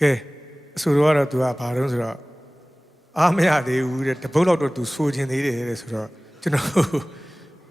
ကဲအဆိုတော့ကတော့ तू ကဘာလို့ဆိုတော့အားမရသေးဘူးတဲ့တပုတ်တော့တော့ तू ဆိုချင်သေးတယ်တဲ့ဆိုတော့ကျွန်တော်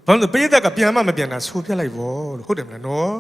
ဘာလို့လဲပိသက်ကပြန်မှမပြန်တာဆိုပြလိုက်ပေါ့လို့ဟုတ်တယ်မလားနော်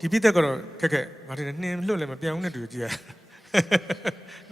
ဒီပိသက်ကတော့ခက်ခက်ငါတင်နှင်းလွတ်လည်းမပြန်ဘူးနဲ့တူကြည့်ရ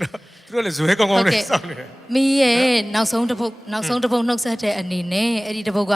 နော်သူတို့လည်းဇွဲကောင်းကောင်းနဲ့စောင့်နေတယ်မိရဲ့နောက်ဆုံးတစ်ပုတ်နောက်ဆုံးတစ်ပုတ်နှုတ်ဆက်တဲ့အနေနဲ့အဲ့ဒီတစ်ပုတ်က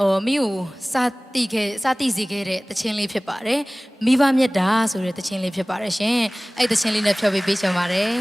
ဟိုမိကိုစာတိခဲ့စာတိစီခဲ့တဲ့တခြင်းလေးဖြစ်ပါတယ်မိဘမြတ်တာဆိုတဲ့တခြင်းလေးဖြစ်ပါတယ်ရှင်အဲ့ဒီတခြင်းလေးနဲ့ဖြောပေးပေးချင်ပါတယ်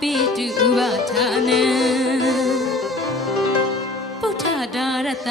ပိတုဥပထာနံပုထဒါရတ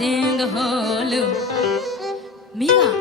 သင်္ကဟောလုမိဘ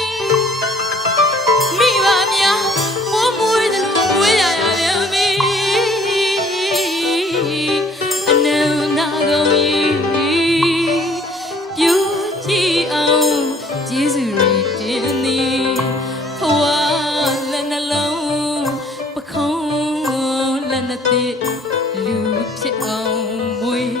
လူဖြစ်အောင်မွေး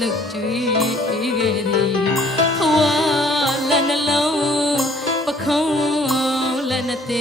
လုတ်ကြွေးခဲ့သည်ဘဝလက်နှလုံးပခုံးလက်နှစ်သ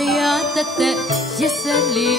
တရားတသက်ရစ်ဆက်လေ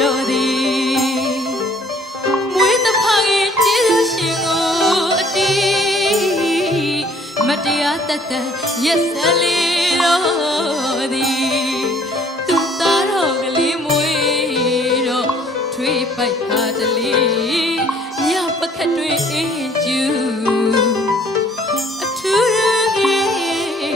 တော့သည်မွေးတဖခင်ကျေးဇူးရှင်ကိုအတီးမတရားတသက်ရစ်ဆက်လေတော့သည်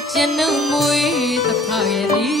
အကျဉ်းနှုံမွေသဖရဲ့သည်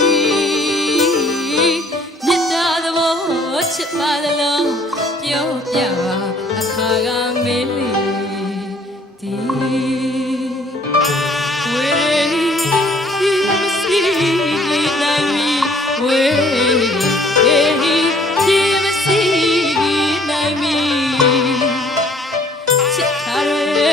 မြတ်တာသဘောချစ်ပါသလုံးပြောပြပါအခါကမေးသည်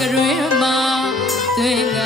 ကရွင်မှာသွင်က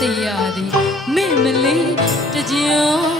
တရားသည်မင်းမလေးတကြွ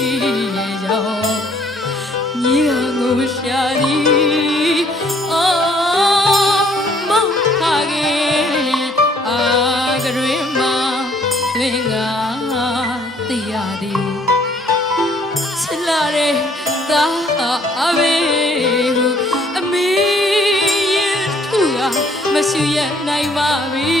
နိုင်ပါပြီ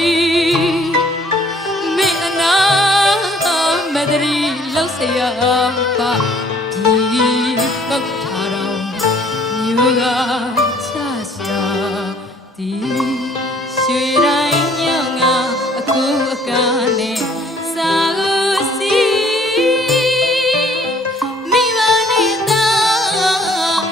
မင်းအနာမဒရီလောက်စရာ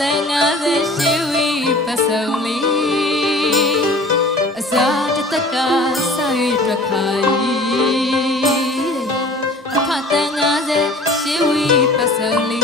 တန်98ဝီပစုံလီအစာတတကဆာ၍တွက်ခိုင်အခတန်98ဝီပစုံလီ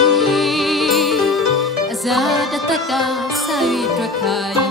အစာတတကဆာ၍တွက်ခိုင်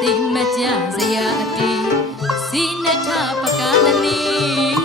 တိမကြစရာအတီစီနထပကားသမီး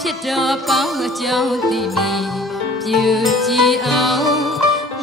ဖြစ်တော်ပေါင်းအကြောင်းသိမည် ပြူကြည်အောင်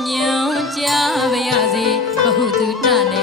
ညွန်ကြပါရစေဘဟုတုတနဲ့